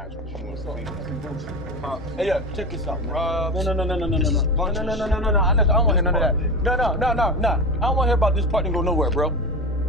match. What you to see? Uh, hey, yeah, check this out. No, no, no, no, no, no, no, no, no, no, no, no, no, no, no. I don't want to hear none of that. No, no, no, no, no. I don't want to hear about this part and go nowhere, bro.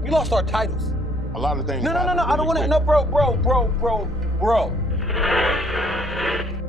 We lost our titles. a lot of things. No, no, no, no. I don't want to. No, bro, bro, bro, bro, bro.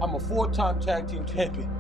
I'm a four-time tag team champion.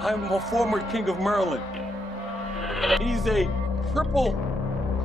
I'm a former king of Maryland. He's a triple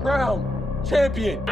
crown champion.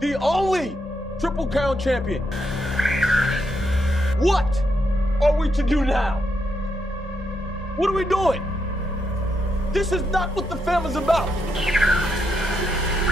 The only triple crown champion. What are we to do now? What are we doing? This is not what the family's about.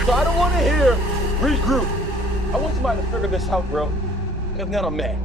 So I don't want to hear regroup. I want somebody to figure this out, bro. Because now I'm mad.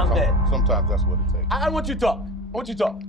I'm Some- dead. Sometimes that's what it takes. I I want you to talk. I want you to talk.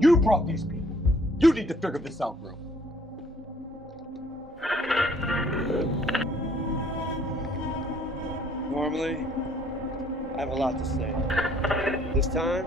You brought these people. You need to figure this out, bro. Normally, I have a lot to say. This time,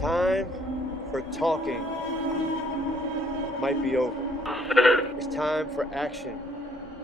time for talking might be over. It's time for action.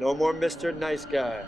No more Mr. Nice Guy.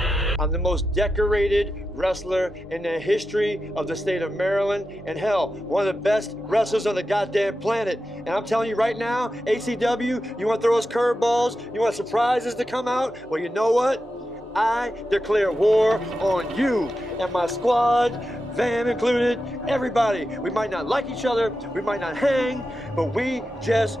I'm the most decorated wrestler in the history of the state of Maryland, and hell, one of the best wrestlers on the goddamn planet. And I'm telling you right now, ACW, you want to throw us curveballs? You want surprises to come out? Well, you know what? I declare war on you and my squad, Vam included, everybody. We might not like each other, we might not hang, but we just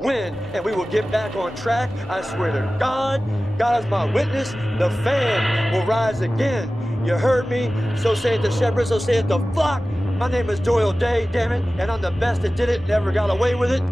win and we will get back on track. I swear to God, God is my witness, the Fam will rise again. You heard me, so say it to Shepard, so say it to Flock. My name is Doyle Day, damn it, and I'm the best that did it, never got away with it.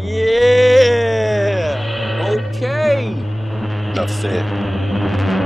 Yeah! Okay. Enough said.